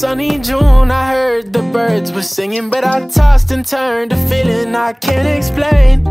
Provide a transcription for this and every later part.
sunny June, I heard the birds were singing, but I tossed and turned, a feeling I can't explain.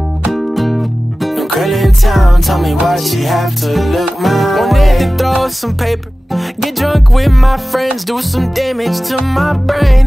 No girl in town tell me why she have to look my Wanted way. to throw some paper, get drunk with my friends, do some damage to my brain.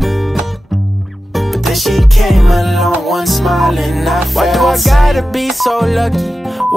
But then she came along, one smiling, I felt Why do I gotta be so lucky?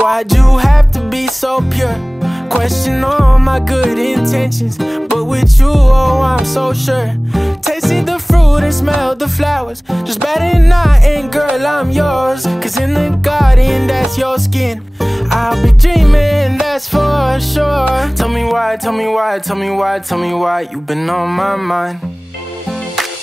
Why'd you have to be so pure? Question all my good intentions, but with you, oh, I'm so sure. Tasted the fruit and smelled the flowers. Just better not, and girl, I'm yours. Cause in the garden, that's your skin. I'll be dreaming, that's for sure. Tell me why, tell me why, tell me why, tell me why you've been on my mind.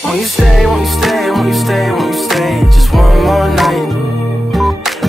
Won't you stay, won't you stay, won't you stay, won't you stay just one more night?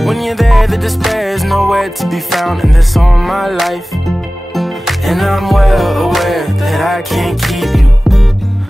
When you're there, the despair is nowhere to be found, and that's all my life. And I'm well aware that I can't keep you.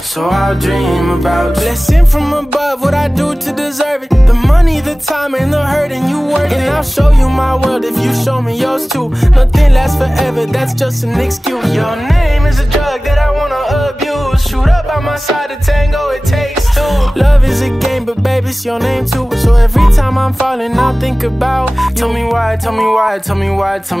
So I'll dream about you. Blessing from above, what I do to deserve it. The money, the time, and the hurt, and you work it. And I'll show you my world if you show me yours too. Nothing lasts forever, that's just an excuse. Your name is a drug that I wanna abuse. Shoot up by my side, a tango, it takes two. Love is a game, but baby, it's your name too. So every time I'm falling, I'll think about. you. Tell me why, tell me why, tell me why, tell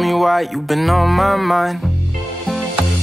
me why you've been on my mind.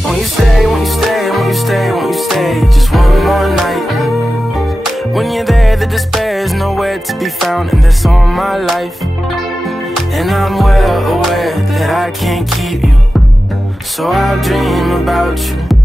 Won't you stay, won't you stay, won't you stay, won't you stay just one more night? When you're there, the despair is nowhere to be found, and that's all my life. And I'm well aware that I can't keep you, so I'll dream about you.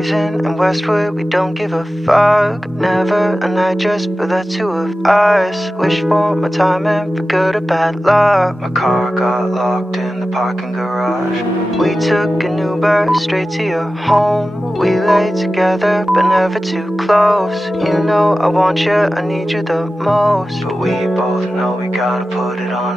Freezing in Westwood, we don't give a fuck. Never a night just for the two of us. Wish for my timing for good or bad luck. My car got locked in the parking garage. We took an Uber straight to your home. We lay together, but never too close. You know I want you, I need you the most. But we both know we gotta put it on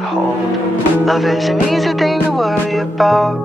hold. Love is an easy thing to worry about.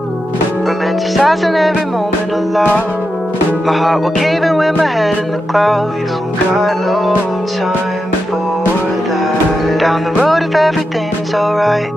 Romanticizing every moment love. My heart will cave in with my head in the clouds. We don't got no time for that. Down the road, if everything is alright,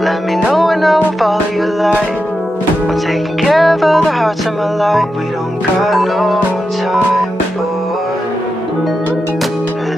let me know and I will follow your light. I'm taking care of all the hearts in my life. We don't got no time for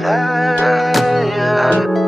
that.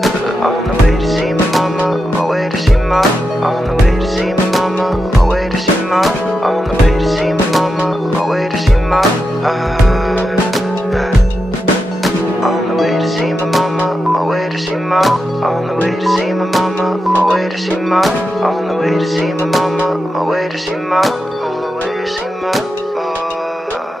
To see my On the way to see my mama, on my way to see my On the way to see my mama, on my way to see my On the way to see my uh.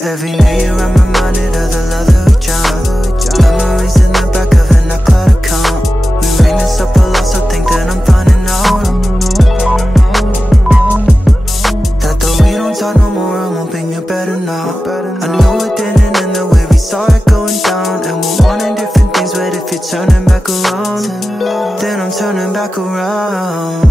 Every night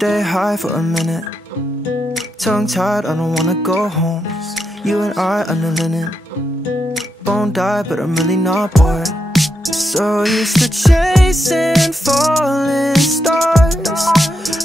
stay high for a minute. Tongue tied, I don't wanna go home. You and I under linen. Bone die, but I'm really not bored. So used to chasing falling stars.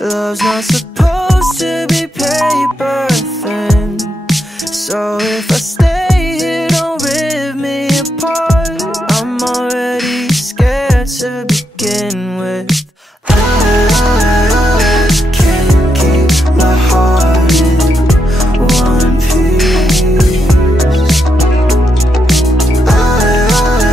Love's not supposed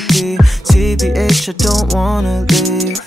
TBH, I don't wanna leave.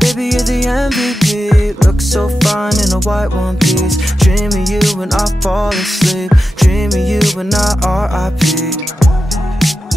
Baby, you're the MVP. Look so fine in a white one piece. Dreaming you when I fall asleep. Dreaming you when I RIP.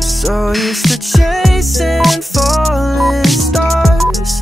So used to chasing falling stars.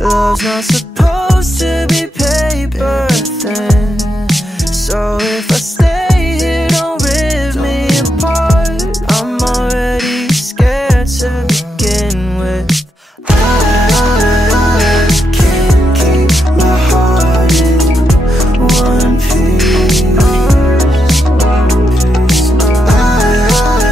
Love's not supposed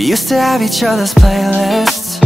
We used to have each other's playlists.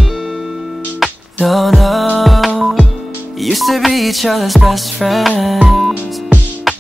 No, no. Used to be each other's best friends.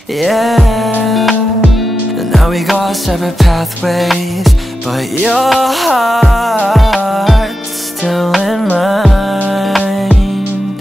Yeah. And now we go our separate pathways. But your heart's still in mine.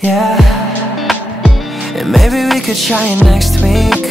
Yeah. And maybe we could try it next week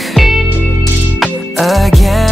again.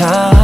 This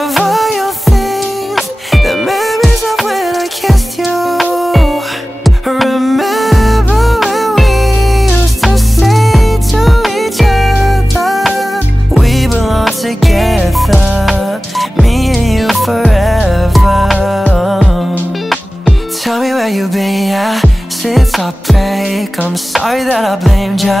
that I blamed ya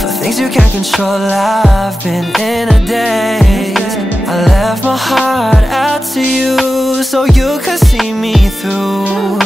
for things you can't control. I've been in a daze. I left my heart out to you so you could see me through.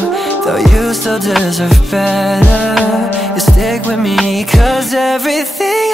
Though you still deserve better, you stick with me, cause everything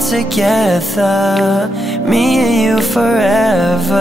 together, me and you forever.